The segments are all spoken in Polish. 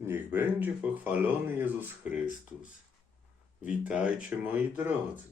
Niech będzie pochwalony Jezus Chrystus. Witajcie moi drodzy.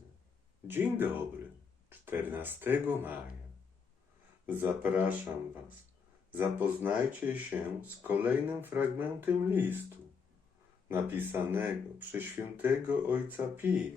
Dzień dobry, 14 maja. Zapraszam Was. Zapoznajcie się z kolejnym fragmentem listu napisanego przez świętego ojca Pio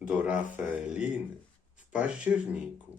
do Rafaeliny w październiku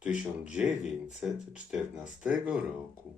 1914 roku.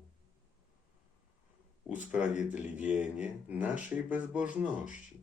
Usprawiedliwienie naszej bezbożności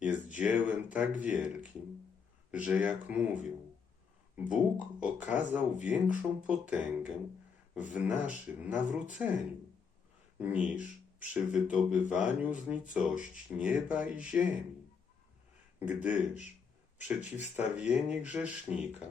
jest dziełem tak wielkim, że jak mówią, Bóg okazał większą potęgę w naszym nawróceniu niż przy wydobywaniu z nicości nieba i ziemi, gdyż przeciwstawienie grzesznika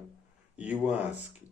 i łaski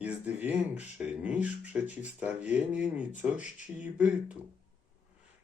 jest większe niż przeciwstawienie nicości i bytu.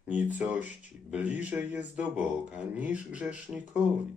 Nicości bliżej jest do Boga niż grzesznikowi.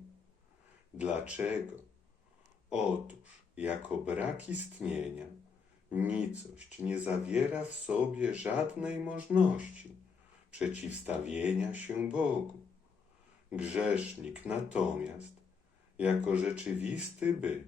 Dlaczego? Otóż, jako brak istnienia, nicość nie zawiera w sobie żadnej możności przeciwstawienia się Bogu. Grzesznik natomiast, jako rzeczywisty byt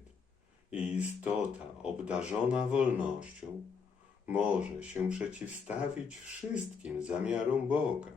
i istota obdarzona wolnością, może się przeciwstawić wszystkim zamiarom Boga.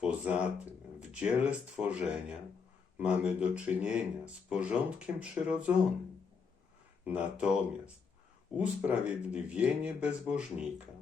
Poza tym w dziele stworzenia mamy do czynienia z porządkiem przyrodzonym. Natomiast usprawiedliwienie bezbożnika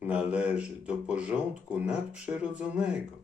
należy do porządku nadprzyrodzonego,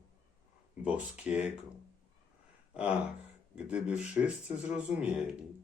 boskiego. Ach, gdyby wszyscy zrozumieli,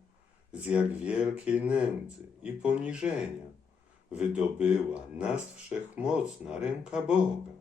z jak wielkiej nędzy i poniżenia wydobyła nas wszechmocna ręka Boga.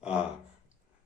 Ach,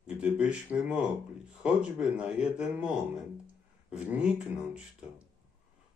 gdybyśmy mogli choćby na jeden moment wniknąć to,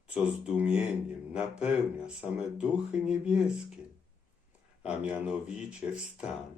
co zdumieniem napełnia same duchy niebieskie, a mianowicie w stan,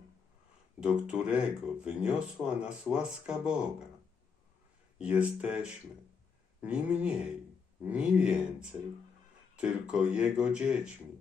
do którego wyniosła nas łaska Boga. Jesteśmy ni mniej, ni więcej, tylko Jego dziećmi,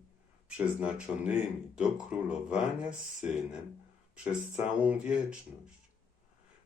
przeznaczonymi do królowania z Synem przez całą wieczność.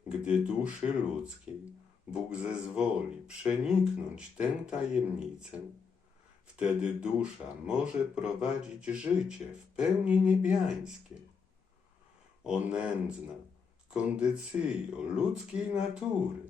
Gdy duszy ludzkiej Bóg zezwoli przeniknąć tę tajemnicę, wtedy dusza może prowadzić życie w pełni niebiańskie. O nędzna kondycyjo ludzkiej natury,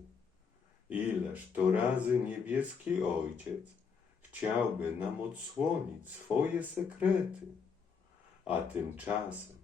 ileż to razy niebieski Ojciec chciałby nam odsłonić swoje sekrety, a tymczasem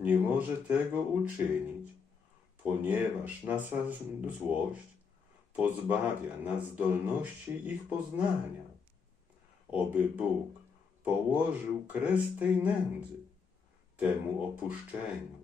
nie może tego uczynić, ponieważ nasza złość pozbawia nas zdolności ich poznania. Oby Bóg położył kres tej nędzy, temu opuszczeniu.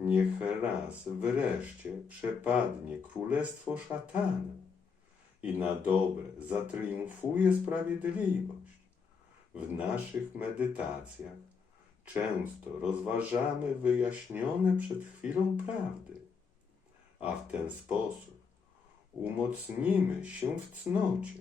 Niech raz wreszcie przepadnie królestwo szatana i na dobre zatriumfuje sprawiedliwość. W naszych medytacjach często rozważamy wyjaśnione przed chwilą prawdy, a w ten sposób umocnimy się w cnocie,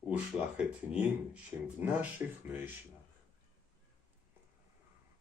uszlachetnimy się w naszych myślach.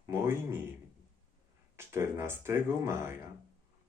Moi mili, 14 maja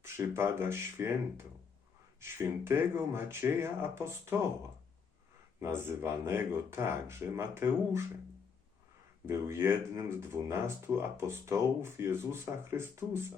przypada święto świętego Macieja Apostoła, nazywanego także Mateuszem. Był jednym z dwunastu apostołów Jezusa Chrystusa.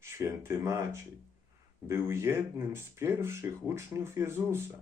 Święty Maciej był jednym z pierwszych uczniów Jezusa.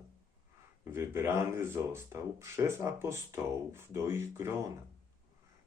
Wybrany został przez apostołów do ich grona,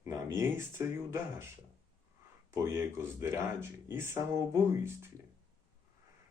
na miejsce Judasza, po jego zdradzie i samobójstwie.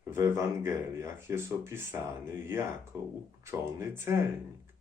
W Ewangeliach jest opisany jako uczony celnik,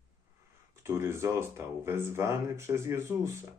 który został wezwany przez Jezusa,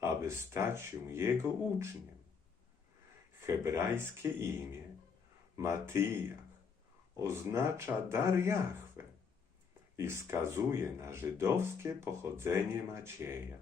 aby stać się jego uczniem. Hebrajskie imię Matijach oznacza dar Jahwe i wskazuje na żydowskie pochodzenie Macieja.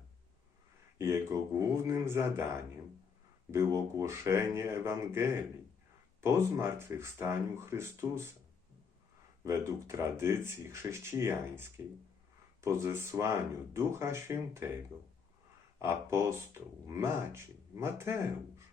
Jego głównym zadaniem było głoszenie Ewangelii po zmartwychwstaniu Chrystusa. Według tradycji chrześcijańskiej, po zesłaniu Ducha Świętego, apostoł Maciej, Mateusz,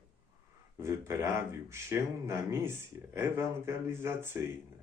wyprawił się na misje ewangelizacyjne.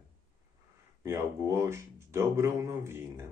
Miał głosić dobrą nowinę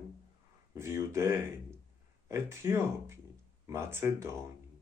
w Judei, Etiopii, Macedonii.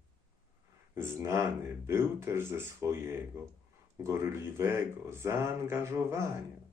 Znany był też ze swojego gorliwego zaangażowania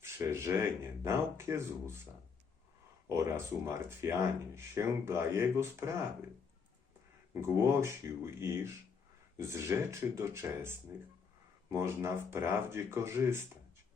w szerzenie nauk Jezusa oraz umartwianie się dla Jego sprawy. Głosił, iż z rzeczy doczesnych można wprawdzie korzystać,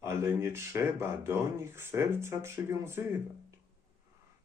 ale nie trzeba do nich serca przywiązywać.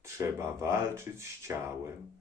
Trzeba walczyć z ciałem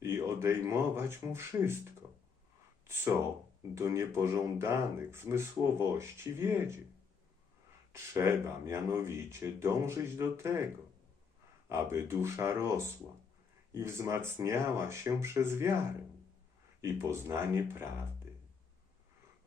i odejmować mu wszystko, co do niepożądanych zmysłowości wiedzie. Trzeba mianowicie dążyć do tego, aby dusza rosła i wzmacniała się przez wiarę i poznanie prawdy.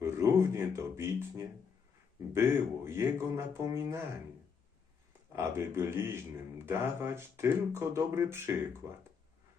Równie dobitnie było jego napominanie, aby byliźnym dawać tylko dobry przykład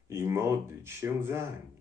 i modlić się za nich.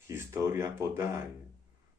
Historia podaje,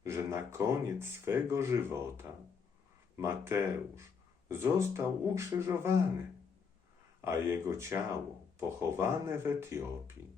że na koniec swego żywota Mateusz został ukrzyżowany, a jego ciało pochowane w Etiopii.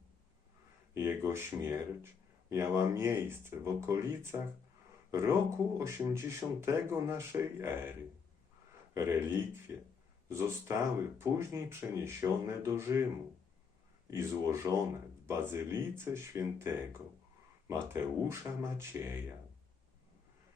Jego śmierć miała miejsce w okolicach roku 80 naszej ery. Relikwie zostały później przeniesione do Rzymu i złożone w bazylice świętego Mateusza Macieja.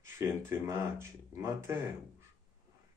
Święty Maciej, Mateusz,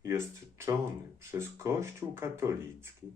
jest czczony przez Kościół katolicki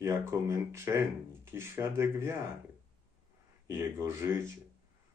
jako męczennik i świadek wiary. Jego życie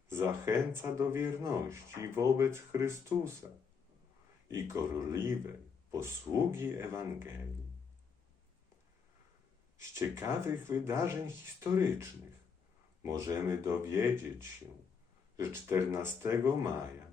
zachęca do wierności wobec Chrystusa i gorliwej posługi Ewangelii. Z ciekawych wydarzeń historycznych możemy dowiedzieć się, że 14 maja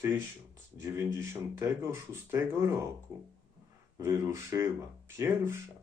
1096 roku wyruszyła pierwsza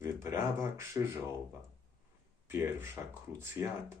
wyprawa krzyżowa, pierwsza krucjata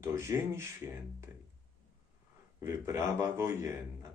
do Ziemi Świętej. Wyprawa wojenna,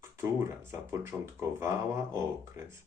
która zapoczątkowała okres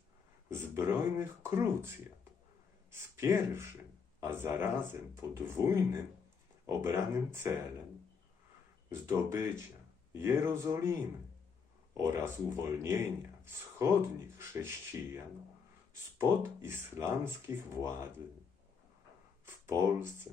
zbrojnych krucjat z pierwszym, a zarazem podwójnym obranym celem zdobycia Jerozolimy oraz uwolnienia wschodnich chrześcijan spod islamskich władzy. W Polsce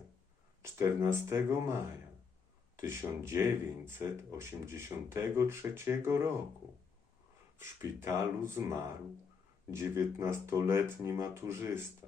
14 maja 1983 roku w szpitalu zmarł dziewiętnastoletni maturzysta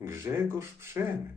Grzegorz Przemek,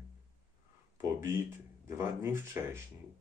pobity dwa dni wcześniej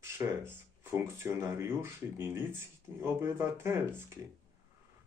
przez funkcjonariuszy milicji obywatelskiej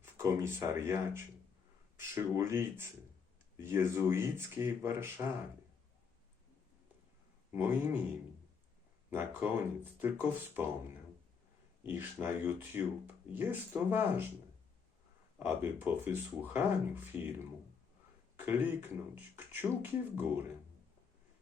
w komisariacie przy ulicy Jezuickiej w Warszawie. Moi mili, na koniec tylko wspomnę, iż na YouTube jest to ważne, aby po wysłuchaniu filmu kliknąć kciuki w górę.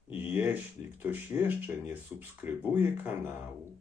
I jeśli ktoś jeszcze nie subskrybuje kanału,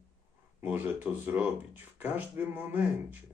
może to zrobić w każdym momencie,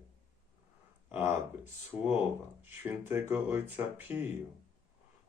aby słowa świętego Ojca Pio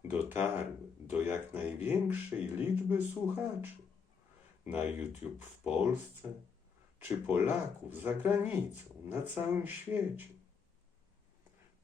dotarły do jak największej liczby słuchaczy na YouTube w Polsce czy Polaków za granicą, na całym świecie.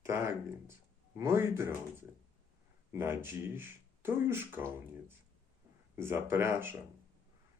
Tak więc, moi drodzy, na dziś to już koniec. Zapraszam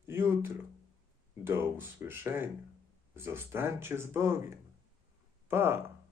jutro. Do usłyszenia. Zostańcie z Bogiem. Pa!